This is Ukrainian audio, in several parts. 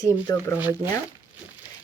Всім доброго дня!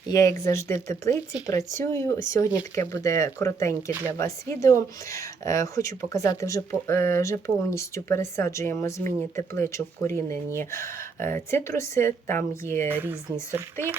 Я, як завжди, в теплиці працюю. Сьогодні таке буде коротеньке для вас відео. Е, Хочу показати, вже, е, вже повністю пересаджуємо з міні-тепличок корінені е, цитруси. Там є різні сорти.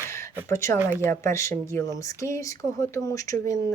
Почала я першим ділом з київського, тому що він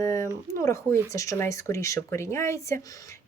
ну, рахується, що найскоріше вкоріняється.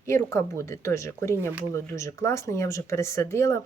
І рука буде. Теж коріння було дуже класне, я вже пересадила.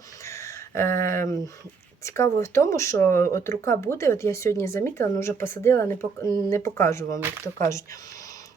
Цікаво в тому, що от рука буде, от я сьогодні замітила, але вже посадила, не, покажу вам, як то кажуть,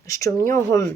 що в нього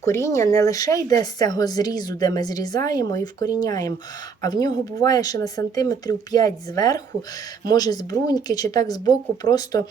коріння не лише йде з цього зрізу, де ми зрізаємо і вкоріняємо, а в нього буває ще на сантиметрів 5 зверху, може з бруньки чи так збоку просто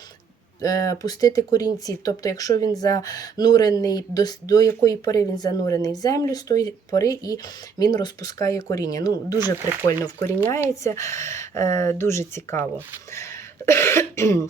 пустити корінці. Тобто, якщо він занурений, до, до якої пори він занурений в землю, з тої пори і він розпускає коріння. Ну, Дуже прикольно вкоріняється, е, дуже цікаво.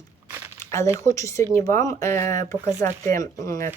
Але хочу сьогодні вам е, показати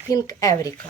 Pink Евріка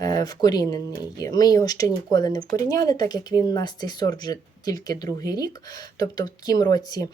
е, вкорінений. Ми його ще ніколи не вкоріняли, так як він у нас цей сорт вже тільки другий рік. Тобто в тім році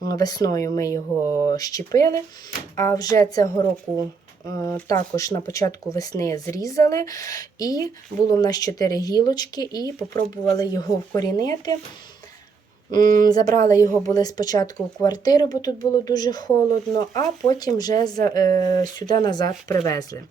весною ми його щепили, а вже цього року. е, Також на початку весни зрізали, і було в нас 4 гілочки, і попробували його вкорінити. Забрали його були спочатку в квартиру, бо тут було дуже холодно, а потім вже е, сюди назад привезли.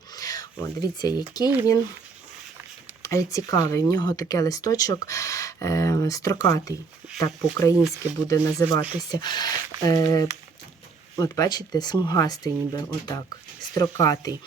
От, дивіться, який він цікавий. В нього таке листочок е, строкатий, так по-українськи буде називатися. Е, От бачите, смугастий, ніби отак, строкатий.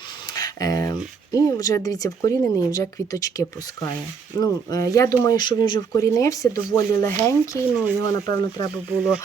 Е, і вже, дивіться, вкорінений і вже квіточки пускає. Ну, е, я думаю, що він вже вкорінився, доволі легенький. Ну, його, напевно, треба було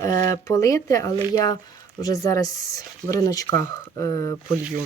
е, полити, але я вже зараз в риночках е, полью.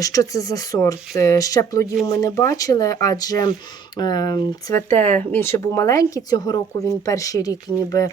Що це за сорт? Е, Ще плодів ми не бачили, адже е, цвете, він ще був маленький цього року, він перший рік ніби.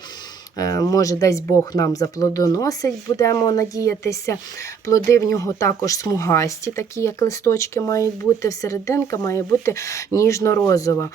е, Може, дасть Бог нам заплодоносить, будемо надіятися. Плоди в нього також смугасті, такі як листочки мають бути. Всерединка має бути ніжно-розова.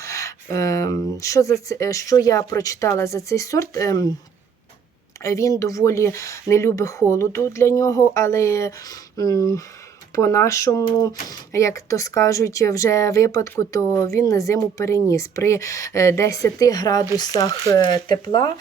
Ем, Що, за це, що я прочитала за цей сорт? Ем, Він доволі не любить холоду для нього, але по нашому, як то скажуть, вже випадку, то він на зиму переніс. При е, 10 градусах е, тепла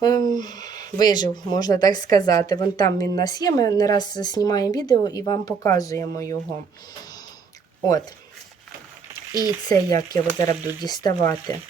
ем, вижив, можна так сказати. Вон там він у нас є. Ми не раз знімаємо відео і вам показуємо його. От. І це як я от зараз буду діставати.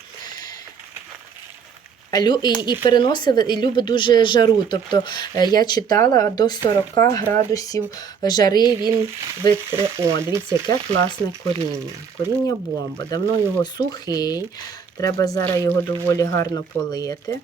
І, і переносив і любить дуже жару. Тобто е, я читала до 40 градусів жари він витри. О, дивіться, яке класне коріння. Коріння бомба. Давно його сухий. Треба зараз його доволі гарно полити.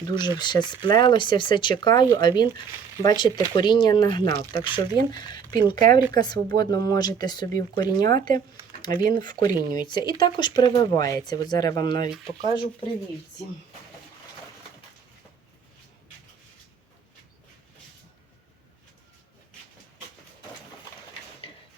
Дуже ще сплелося, все чекаю, а він, бачите, коріння нагнав. Так що він пінкевріка свободно можете собі вкоріняти, а він вкорінюється. І також прививається. От зараз вам навіть покажу прививці.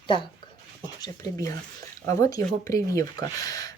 Так, о, вже прибігла. А от його привівка.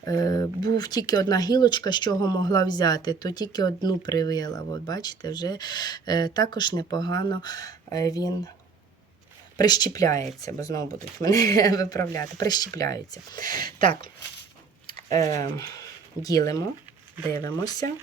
Е, був тільки одна гілочка, з чого могла взяти, то тільки одну привила. От, бачите, вже е, також непогано е, він прищіпляється, бо знову будуть мене виправляти. Прищіпляються. Так, е, ділимо, дивимося.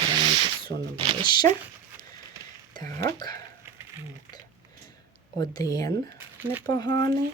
Підсуну ближче. Так, от. один непоганий.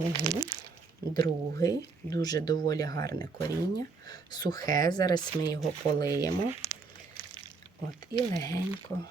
Угу. Другий, дуже доволі гарне коріння. Сухе, зараз ми його полиємо. От, і легенько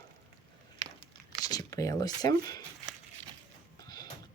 щепилося.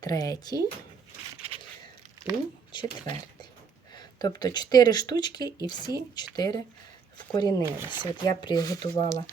Третій і четвертий. Тобто чотири штучки і всі чотири вкорінилися. От я приготувала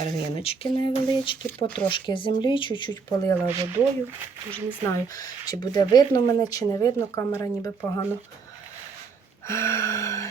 риночки невеличкі, потрошки землі, чуть-чуть полила водою. Вже не знаю, чи буде видно мене, чи не видно. Камера ніби погано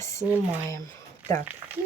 знімає. Так, і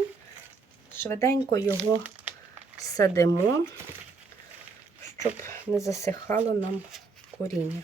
швиденько його садимо, щоб не засихало нам коріння.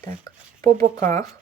Так, по боках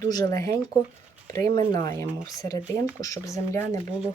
дуже легенько приминаємо всерединку, щоб земля не було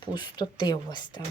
пустоти у там.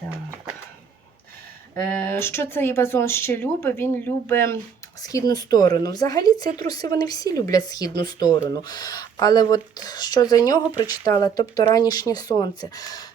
Так. Е, що цей вазон ще любить? Він любить східну сторону. Взагалі цитруси вони всі люблять східну сторону. Але от що за нього прочитала, тобто ранішнє сонце,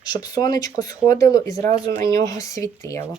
щоб сонечко сходило і зразу на нього світило.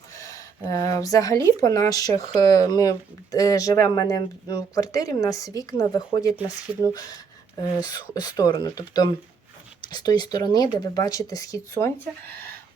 Е, Взагалі, по наших, е, ми е, живемо в мене в квартирі, в нас вікна виходять на східну сторону. Тобто з тої сторони, де ви бачите схід сонця.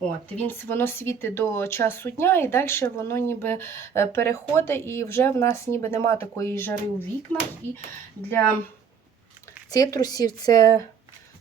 От, він, воно світить до часу дня, і далі воно ніби е, переходить, і вже в нас ніби нема такої жари у вікнах. І для цитрусів це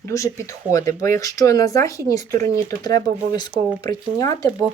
дуже підходить. Бо якщо на західній стороні, то треба обов'язково притіняти, бо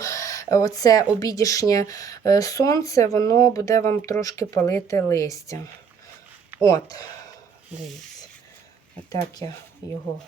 е, оце обідішнє е, сонце, воно буде вам трошки палити листя. От, дивіться, отак я його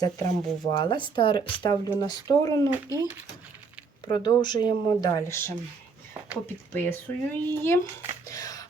затрамбувала, ставлю на сторону і продовжуємо далі. Попідписую її.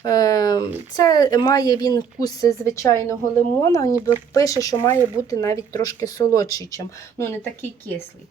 Е, Це має він вкус звичайного лимона, ніби пише, що має бути навіть трошки солодший, чим, ну не такий кислий.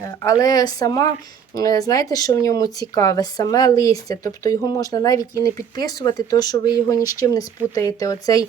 Е, Але сама, е, знаєте, що в ньому цікаве? Саме листя, тобто його можна навіть і не підписувати, тому що ви його ні з чим не спутаєте. Оцей,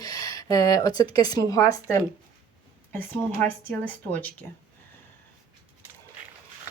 оце таке смугасте, смугасті листочки.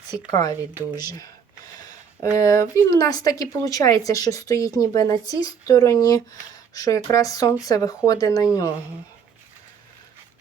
Цікаві дуже. Е, Він в нас так і виходить, що стоїть ніби на цій стороні, що якраз сонце виходить на нього.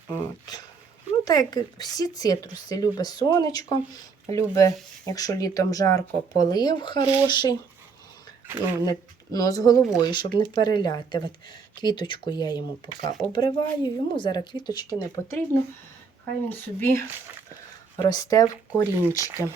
От. Ну, так як всі цитруси. Любить сонечко, любить, якщо літом жарко, полив хороший. Ну, не, ну, з головою, щоб не переляти. Квіточку я йому поки обриваю. Йому зараз квіточки не потрібно. Хай він собі росте в корінчики.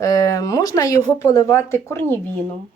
Е, можна його поливати корнівіном.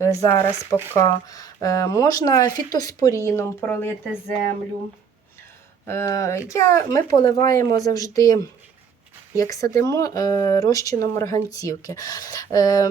е, Зараз поки. Е, можна фітоспоріном пролити землю. Е, я, ми поливаємо завжди, як садимо, е, розчином марганцівки. Е,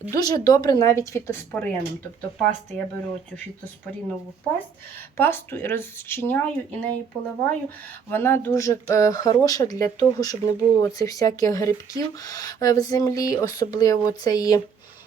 дуже добре навіть фітоспорином. Тобто пасти я беру цю фітоспорінову паст, пасту розчиняю і нею поливаю. Вона дуже е, хороша для того, щоб не було цих всяких грибків в землі, особливо цієї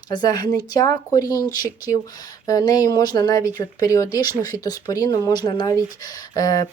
загниття корінчиків. Нею можна навіть от періодично фітоспоріну можна навіть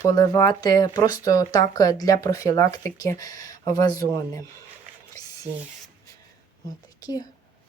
поливати просто так для профілактики вазони. Всі. Такі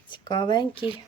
цікавенькі.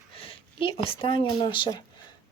І остання наша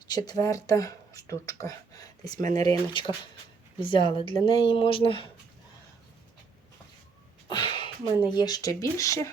четверта штучка. Десь в мене риночка взяла. Для неї можна. У мене є ще більше.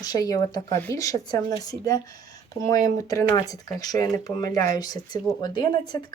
Ще є отака більша. Це в нас йде, по-моєму, 13, якщо я не помиляюся. Це 11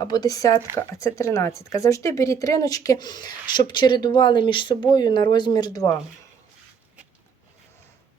або десятка, а це 13. Завжди беріть риночки, щоб чередували між собою на розмір 2.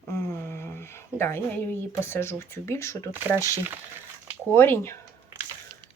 М, Да, я її посажу в цю більшу. Тут кращий корінь.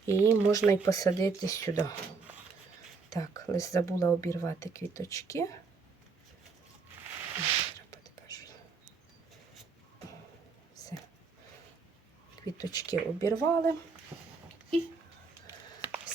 Її можна і посадити сюди. Так, лише забула обірвати квіточки. Все. Квіточки обірвали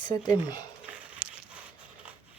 сидимо.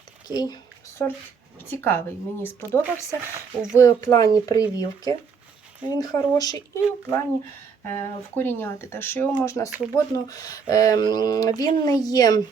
Такий сорт цікавий, мені сподобався. В плані привівки він хороший, і в плані е, вкоріняти. Так що його можна свободно. Е, він не є,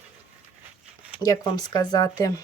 як вам сказати,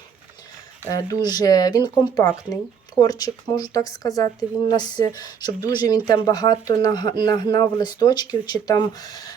е, дуже він компактний. Корчик, можу так сказати. Він у нас, щоб дуже він там багато нагнав листочків чи там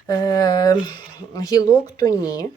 е, гілок, то ні.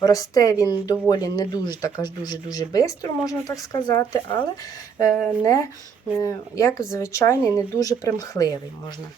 Росте він доволі не дуже так аж дуже-дуже швидко, можна так сказати, але е, не, е, як звичайний, не дуже примхливий можна.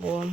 Бо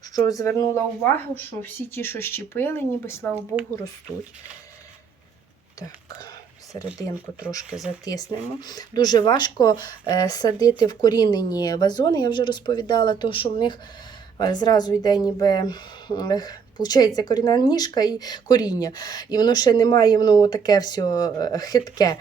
що звернула увагу, що всі ті, що щепили, ніби, слава Богу, ростуть. Так, серединку трошки затиснемо. Дуже важко е, садити вкорінені вазони. Я вже розповідала, то, що в них зразу йде ніби. Получається корінна ніжка і коріння. І воно ще не має воно таке все хитке.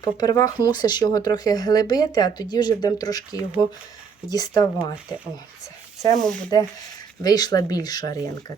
Попервах мусиш його трохи глибити, а тоді вже будемо трошки його діставати. О, це, цьому буде вийшла більша ринка.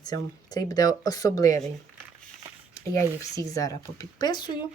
Цей буде особливий. Я їх всіх зараз попідписую.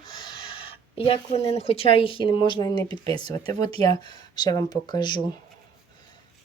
як вони, хоча їх і не можна і не підписувати. От я ще вам покажу.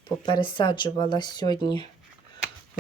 Попересаджувала сьогодні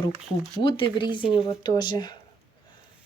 руку буде в різні от теж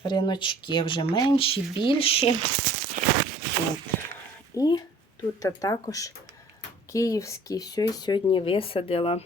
риночки, вже менші, більші. От. І тут також київські, все сьогодні висадила.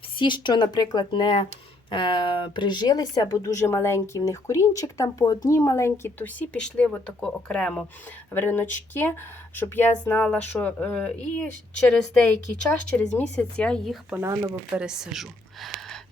Всі, що, наприклад, не е, прижилися, бо дуже маленький в них корінчик, там по одній маленькій, то всі пішли от тако окремо в риночки, щоб я знала, що е, і через деякий час, через місяць, я їх понаново пересажу.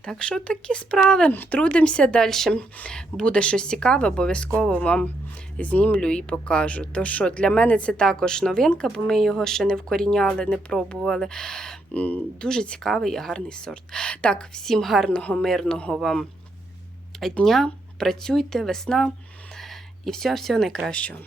Так що такі справи. Трудимося далі. Буде щось цікаве, обов'язково вам знімлю і покажу. То що для мене це також новинка, бо ми його ще не вкоріняли, не пробували. Дуже цікавий і гарний сорт. Так, всім гарного, мирного вам дня. Працюйте, весна і всього, всього найкращого.